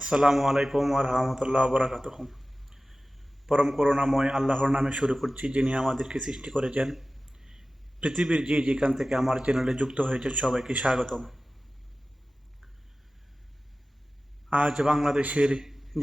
আসসালামু আলাইকুম আর রহমতুল্লাহ বরাকাত পরম করুণাময় আল্লাহর নামে শুরু করছি যিনি আমাদেরকে সৃষ্টি করেছেন। পৃথিবীর যে যেখান থেকে আমার চ্যানেলে যুক্ত হয়েছেন, সবাইকে স্বাগতম। আজ বাংলাদেশের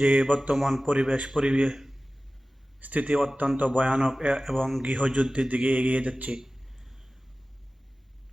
যে বর্তমান পরিবেশ পরিবেশ স্থিতি অত্যন্ত ভয়ানক এবং গৃহযুদ্ধের দিকে এগিয়ে যাচ্ছে।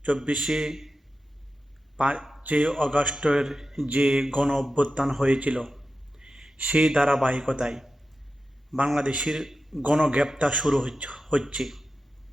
চব্বিশে পাঁচই অগাস্টের যে গণ অভ্যুত্থান হয়েছিল, সেই ধারাবাহিকতায় বাংলাদেশের গণগ্রেপ্তার শুরু হচ্ছ-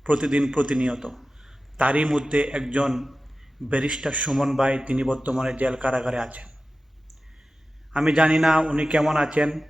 প্রতিদিন প্রতিনিয়ত। তারই মধ্যে একজন ব্যারিস্টার সুমন ভাই, তিনি বর্তমানে জেল কারাগারে আছেন। আমি জানি না উনি কেমন আছেন,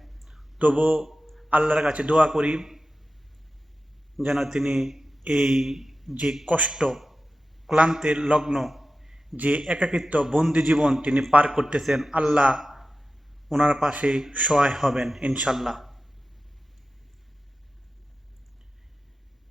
তবু আল্লাহর কাছে দোয়া করি যেন তিনি এই যে কষ্ট, ক্লান্তের লগ্ন যে একাকিত্ব বন্দি জীবন তিনি পার করতেছেন, আল্লাহ ওনার পাশে সহায় হবেন, ইনশাল্লাহ।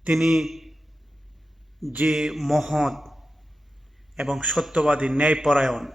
তিনি যে মহৎ এবং সত্যবাদী ন্যায়পরায়ণ,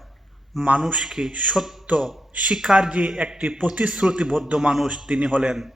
মানুষকে সত্য শিকার যে একটি প্রতিশ্রুতিবদ্ধ মানুষ তিনি হলেন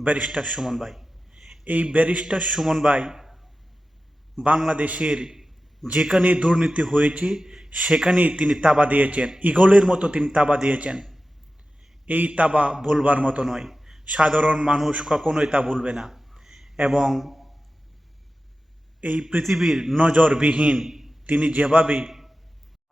ব্যারিস্টার সুমন ভাই। এই ব্যারিস্টার সুমন ভাই বাংলাদেশের যেখানে দুর্নীতি হয়েছে, সেখানেই তিনি তাবা দিয়েছেন। ইগলের মতো তিনি তাবা দিয়েছেন। এই তাবা বলবার মতো নয়। সাধারণ মানুষ কখনোই তা বলবে না। এবং এই পৃথিবীর নজরবিহীন তিনি যেভাবে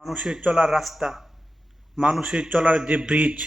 মানুষের চলার রাস্তা, মানুষের চলার যে ব্রিজ,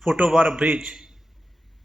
ফুটওভার ব্রিজ,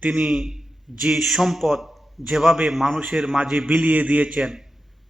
তিনি যে সম্পদ যেভাবে মানুষের মাঝে বিলিয়ে দিয়েছেন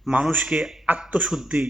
মানুষকে আত্মশুদ্ধি,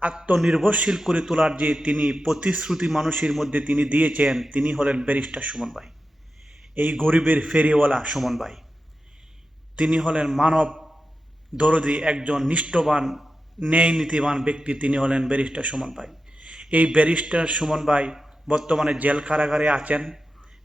আত্মনির্ভরশীল করে তোলার যে তিনি প্রতিশ্রুতি মানুষের মধ্যে তিনি দিয়েছেন, তিনি হলেন ব্যারিস্টার সুমন ভাই। এই গরিবের ফেরিওয়ালা সুমন ভাই। তিনি হলেন মানব দরদি একজন নিষ্ঠবান ন্যায় নীতিবান ব্যক্তি, তিনি হলেন ব্যারিস্টার সুমন ভাই। এই ব্যারিস্টার সুমন ভাই বর্তমানে জেল কারাগারে আছেন,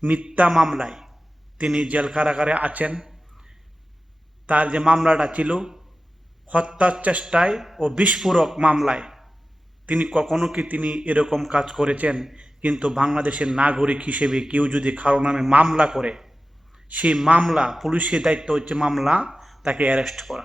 মিথ্যা মামলায় তিনি জেল কারাগারে আছেন। তার যে মামলাটা ছিল হত্যার চেষ্টায় ও বিস্ফোরক মামলায়। তিনি কখনো কি তিনি এরকম কাজ করেছেন? কিন্তু বাংলাদেশের নাগরিক হিসেবে কেউ যদি কারও নামে মামলা করে, সেই মামলা, পুলিশের দায়িত্ব হচ্ছে মামলা, তাকে অ্যারেস্ট করা।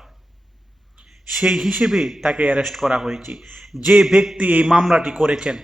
সেই হিসেবে তাকে অ্যারেস্ট করা হয়েছে। যে ব্যক্তি এই মামলাটি করেছেন,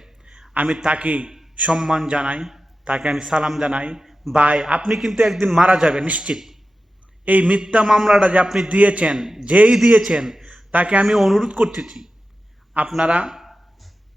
আমি তাকে সম্মান জানাই, তাকে আমি সালাম জানাই। ভাই, আপনি কিন্তু একদিন মারা যাবে নিশ্চিত। এই মিথ্যা মামলাটা যে আপনি দিয়েছেন, যেই দিয়েছেন, তাকে আমি অনুরোধ করতেছি। আপনারা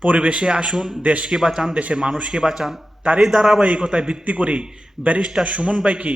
পরিবেশে আসুন, দেশকে বাঁচান, দেশের মানুষকে বাঁচান। তারই ধারাবাহিকতায় ভিত্তি করেই ব্যারিস্টার সুমন ভাইকে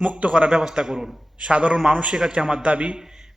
মুক্ত করার ব্যবস্থা করুন। সাধারণ মানুষের কাছে আমার দাবি,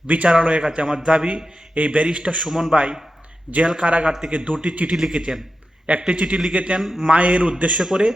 বিচারালয়ের কাছে আমার দাবি, এই ব্যারিস্টার সুমন ভাই জেল কারাগার থেকে দুটি চিঠি লিখেছেন। একটি চিঠি লিখেছেন মায়ের উদ্দেশ্য করে,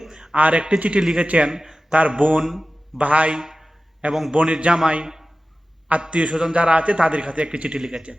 আর একটি চিঠি লিখেছেন তার বোন, ভাই এবং বোনের জামাই, আত্মীয় স্বজন যারা আছে তাদের কাছে একটি চিঠি লিখেছেন।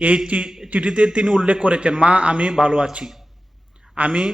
এই চিঠিতে তিনি উল্লেখ করেছেন, মা, আমি ভালো আছি। আমি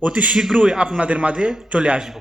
অতি শীঘ্রই আপনাদের মাঝে চলে আসব।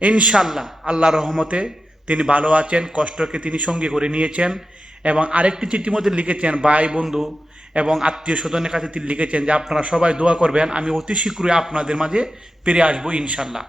ইনশাল্লাহ আল্লাহ রহমতে তিনি ভালো আছেন, কষ্টকে তিনি সঙ্গে করে নিয়েছেন এবং আরেকটি চিঠির মধ্যে লিখেছেন, ভাই, বন্ধু এবং আত্মীয় স্বজনের কাছে তিনি লিখেছেন যে, আপনারা সবাই দোয়া করবেন, আমি অতি শীঘ্রই আপনাদের মাঝে ফিরে আসব ইনশাল্লাহ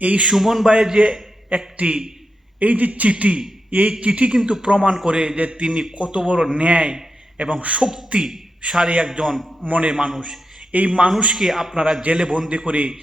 এই সুমন ভাইয়ের যে একটি, এই যে চিঠি, এই চিঠি কিন্তু প্রমাণ করে যে তিনি কত বড় ন্যায় এবং শক্তিশালী একজন মনের মানুষ। এই মানুষকে আপনারা জেলে বন্দি করে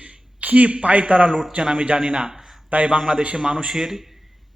কি পায় তারা লড়ছেন আমি জানি না। তাই বাংলাদেশে মানুষের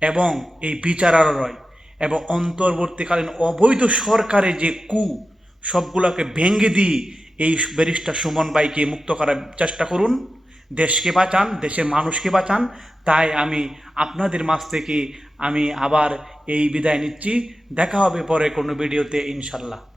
এবং এই বিচারালয় এবং অন্তর্বর্তীকালীন অবৈধ সরকারের যে কু, সবগুলোকে ভেঙে দিয়ে এই ব্যারিস্টার সুমন বাইকে মুক্ত করার চেষ্টা করুন। দেশকে বাঁচান, দেশের মানুষকে বাঁচান। তাই আমি আপনাদের মাছ থেকে আমি আবার এই বিদায় নিচ্ছি। দেখা হবে পরে কোনো ভিডিওতে, ইনশাল্লাহ।